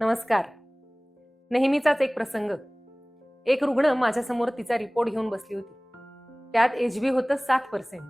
नमस्कार. नेहमीचाच एक प्रसंग. एक रुग्ण माझ्यासमोर तिचा रिपोर्ट घेऊन बसली होती. त्यात एच बी होतं सात पर्सेंट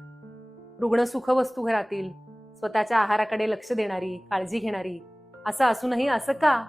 रुग्ण सुखवस्तू घरातील स्वतःच्या आहाराकडे लक्ष देणारी काळजी घेणारी असं असूनही असं का?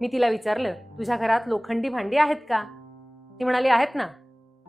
मी तिला विचारलं तुझ्या घरात लोखंडी भांडी आहेत का? ती म्हणाली आहेत ना.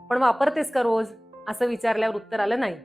पण वापरतेस का रोज? असं विचारल्यावर उत्तर आलं नाही.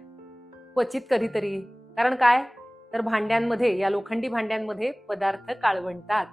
क्वचित कधीतरी. कारण काय? तर भांड्यांमध्ये या लोखंडी भांड्यांमध्ये पदार्थ काळवंटात.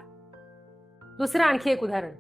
दुसरं आणखी एक उदाहरण.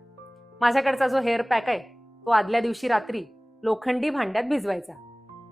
माझ्याकडचा जो हेअर पॅक आहे तो आदल्या दिवशी रात्री लोखंडी भांड्यात भिजवायचा.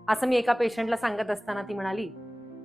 असं मी एका पेशंटला सांगत असताना ती म्हणाली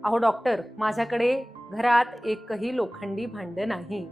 अहो डॉक्टर माझ्याकडे घरात एकही लोखंडी भांडं नाही.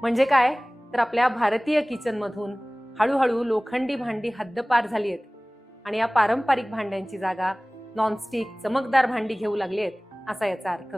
म्हणजे काय? तर आपल्या भारतीय किचनमधून हळूहळू लोखंडी भांडी हद्दपार झाली आहेत आणि या पारंपरिक भांड्यांची जागा नॉनस्टिक चमकदार भांडी घेऊ लागली आहेत असा याचा अर्थ.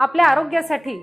आपल्या आरोग्यासाठी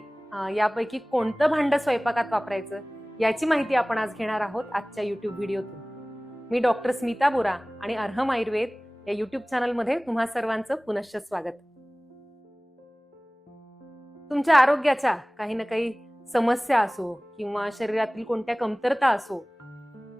यापैकी कोणतं भांडं स्वयंपाकात वापरायचं याची माहिती आपण आज घेणार आहोत आजच्या युट्यूब व्हिडिओतून. मी डॉक्टर स्मिता बोरा आणि अर्हम आयुर्वेद या युट्यूब चॅनलमध्ये तुम्हा सर्वांचं पुनश्च स्वागत. तुमच्या आरोग्याच्या काही ना काही समस्या असो किंवा शरीरातील कोणत्या कमतरता असो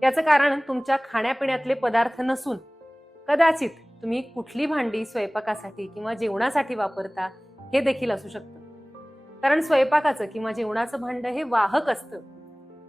याचं कारण तुमच्या खाण्यापिण्यातले पदार्थ नसून कदाचित तुम्ही कुठली भांडी स्वयंपाकासाठी किंवा जेवणासाठी वापरता हे देखील असू शकतं. कारण स्वयंपाकाचं किंवा जेवणाचं भांड हे वाहक असतं.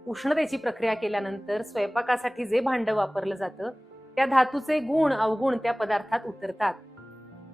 उष्णतेची प्रक्रिया केल्यानंतर स्वयंपाकासाठी जे भांडं वापरलं जातं त्या धातूचे गुण अवगुण त्या पदार्थात उतरतात.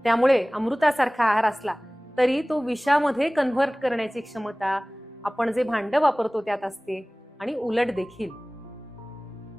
त्यामुळे अमृतासारखा आहार असला तरी तो विषामध्ये कन्व्हर्ट करण्याची क्षमता आपण जे भांड वापरतो त्यात असते आणि उलट देखील.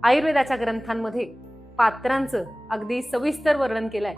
आयुर्वेदाच्या ग्रंथांमध्ये पात्रांचं अगदी सविस्तर वर्णन केलंय.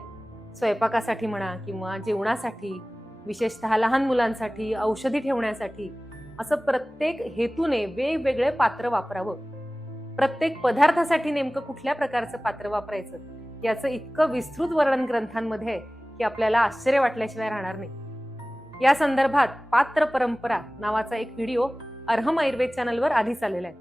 स्वयंपाकासाठी म्हणा किंवा जेवणासाठी विशेषतः लहान मुलांसाठी औषधी ठेवण्यासाठी असं प्रत्येक हेतूने वेगवेगळे पात्र वापरावं. प्रत्येक पदार्थासाठी नेमकं कुठल्या प्रकारचं पात्र वापरायचं याचं इतकं विस्तृत वर्णन ग्रंथांमध्ये आहे की आपल्याला आश्चर्य वाटल्याशिवाय राहणार नाही. या संदर्भात पात्र परंपरा नावाचा एक व्हिडिओ अर्हम आयुर्वेद चॅनलवर आधीच आलेला आहे.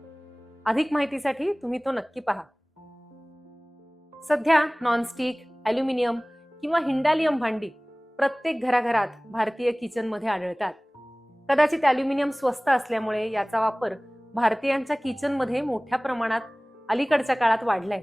अधिक माहितीसाठी तुम्ही तो नक्की पहा. सध्या नॉनस्टिक ॲल्युमिनियम किंवा हिंडालियम भांडी प्रत्येक घराघरात भारतीय किचनमध्ये आढळतात. कदाचित ॲल्युमिनियम स्वस्त असल्यामुळे याचा वापर भारतीयांच्या किचनमध्ये मोठ्या प्रमाणात अलीकडच्या काळात वाढलाय.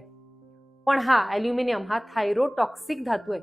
पण हा ॲल्युमिनियम हा थायरोटॉक्सिक धातू आहे.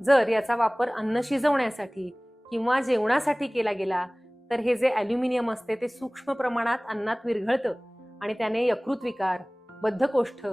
जर याचा वापर अन्न शिजवण्यासाठी किंवा जेवणासाठी केला गेला तर हे जे ॲल्युमिनियम असते ते सूक्ष्म प्रमाणात अन्नात विरघळतं आणि त्याने यकृत विकार बद्धकोष्ठ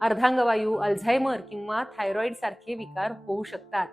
अर्धांगवायू अल्झायमर किंवा थायरॉईड सारखे विकार होऊ शकतात.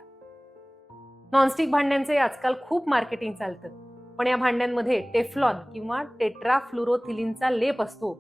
नॉनस्टिक भांड्यांचे आजकाल खूप मार्केटिंग चालतं. पण या भांड्यांमध्ये टेफ्लॉन किंवा टेट्राफ्लुरोथिलिनचा लेप असतो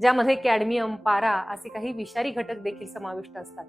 ज्यामध्ये कॅडमियम पारा असे काही विषारी घटक देखील समाविष्ट असतात.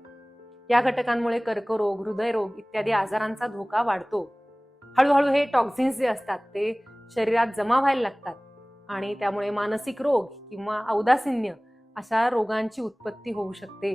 या घटकांमुळे कर्करोग हृदयरोग इत्यादी आजारांचा धोका वाढतो. हळूहळू हे टॉक्झिन्स जे असतात ते शरीरात जमा व्हायला लागतात आणि त्यामुळे मानसिक रोग किंवा औदासिन्य अशा रोगांची उत्पत्ती होऊ शकते.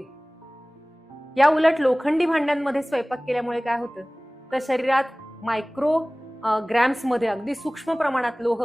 या उलट लोखंडी भांड्यांमध्ये स्वयंपाक केल्यामुळे काय होतं? तर शरीरात मायक्रो ग्रॅम्समध्ये अगदी सूक्ष्म प्रमाणात लोह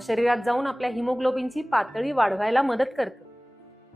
शरीरात जाऊन आपल्या हिमोग्लोबिनची पातळी वाढवायला मदत करतं.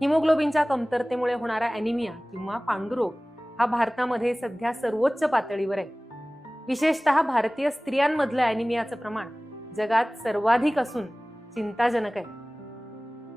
हिमोग्लोबिनच्या कमतरतेमुळे होणारा अॅनिमिया किंवा पांडुरोग हा भारतामध्ये सध्या सर्वोच्च पातळीवर आहे. विशेषतः भारतीय स्त्रियांमधलं अॅनिमियाचं प्रमाण जगात सर्वाधिक असून चिंताजनक आहे.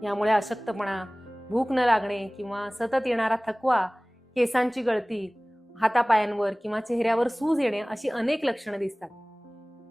यामुळे अशक्तपणा भूक न लागणे किंवा सतत येणारा थकवा केसांची गळती हातापायांवर किंवा चेहऱ्यावर सूज येणे अशी अनेक लक्षणं दिसतात.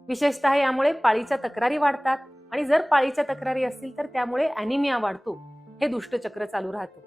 विशेषतः यामुळे पाळीच्या तक्रारी वाढतात आणि जर पाळीच्या तक्रारी असतील तर त्यामुळे अॅनिमिया वाढतो हे दुष्टचक्र चालू राहतं.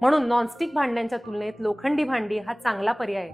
म्हणून नॉनस्टिक भांड्यांच्या तुलनेत लोखंडी भांडी हा चांगला पर्याय आहे.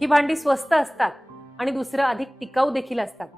ही भांडी स्वस्त असतात आणि दुसरं अधिक टिकाऊ देखील असतात.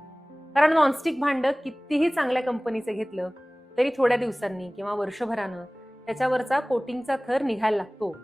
कारण नॉनस्टिक भांडं कितीही चांगल्या कंपनीचं घेतलं तरी थोड्या दिवसांनी किंवा वर्षभरानं त्याच्यावरचा कोटिंगचा थर निघायला लागतो.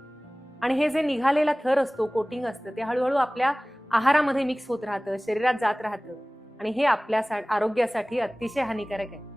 आणि हे जे निघालेला थर असतो कोटिंग असतं ते हळूहळू आपल्या आहारामध्ये मिक्स होत राहतं शरीरात जात राहतं. आणि हे आपल्या सा- आरोग्यासाठी अतिशय हानिकारक आहे.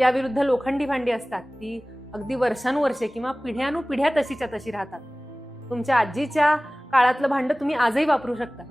याविरुद्ध लोखंडी भांडी असतात ती अगदी वर्षानुवर्षे किंवा पिढ्यानुपिढ्या तशीच्या तशी राहतात. तुमच्या आजीच्या काळातलं भांड तुम्ही आजही वापरू शकता.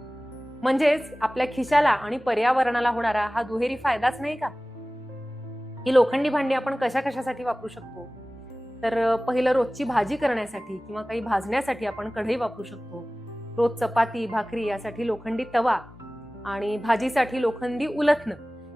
म्हणजेच आपल्या खिशाला आणि पर्यावरणाला होणारा हा दुहेरी फायदाच नाही का? ही लोखंडी भांडी आपण कशा कशासाठी वापरू शकतो? तर पहिलं रोजची भाजी करण्यासाठी किंवा काही भाजण्यासाठी आपण कढई वापरू शकतो. रोज चपाती भाकरी यासाठी लोखंडी तवा आणि भाजीसाठी लोखंडी उलथणं.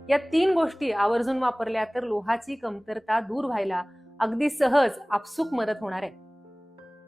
या तीन गोष्टी आवर्जून वापरल्या तर लोहाची कमतरता दूर व्हायला अगदी सहज आपसूक मदत होणार आहे.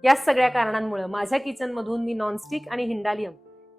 या सगळ्या कारणांमुळे माझ्या किचनमधून मी नॉनस्टिक आणि हिंडालियम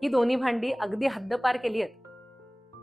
ही दोन्ही भांडी अगदी हद्दपार केली आहेत.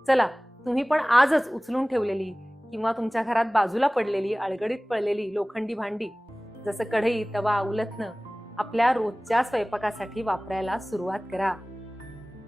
चला तुम्ही पण आजच उचलून ठेवलेली किंवा तुमच्या घरात बाजूला पडलेली अळगडीत पडलेली लोखंडी भांडी जसं कढई तवा उलथनं आपल्या रोजच्या स्वयंपाकासाठी वापरायला सुरुवात करा.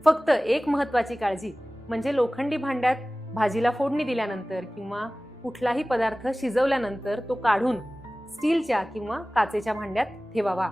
फक्त एक महत्वाची काळजी म्हणजे लोखंडी भांड्यात भाजीला फोडणी दिल्यानंतर किंवा कुठलाही पदार्थ शिजवल्यानंतर तो काढून स्टीलच्या किंवा काचेच्या भांड्यात ठेवावा.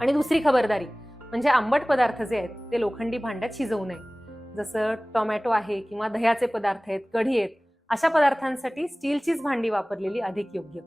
आणि दुसरी खबरदारी म्हणजे आंबट पदार्थ जे आहेत ते लोखंडी भांड्यात शिजवू नये. जसं टोमॅटो आहे किंवा दह्याचे पदार्थ आहेत कढी आहेत अशा पदार्थांसाठी स्टीलचीच भांडी वापरलेली अधिक योग्य.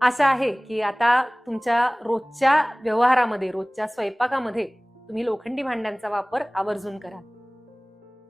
आशा आहे की आता तुमच्या रोजच्या व्यवहारामध्ये रोजच्या स्वयंपाकामध्ये तुम्ही लोखंडी भांड्यांचा वापर आवर्जून करा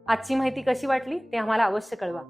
आजची माहिती कशी वाटली ते आम्हाला अवश्य कळवा.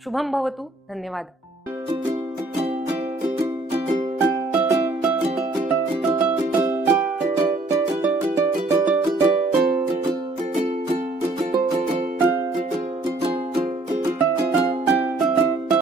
शुभम भवतू. धन्यवाद.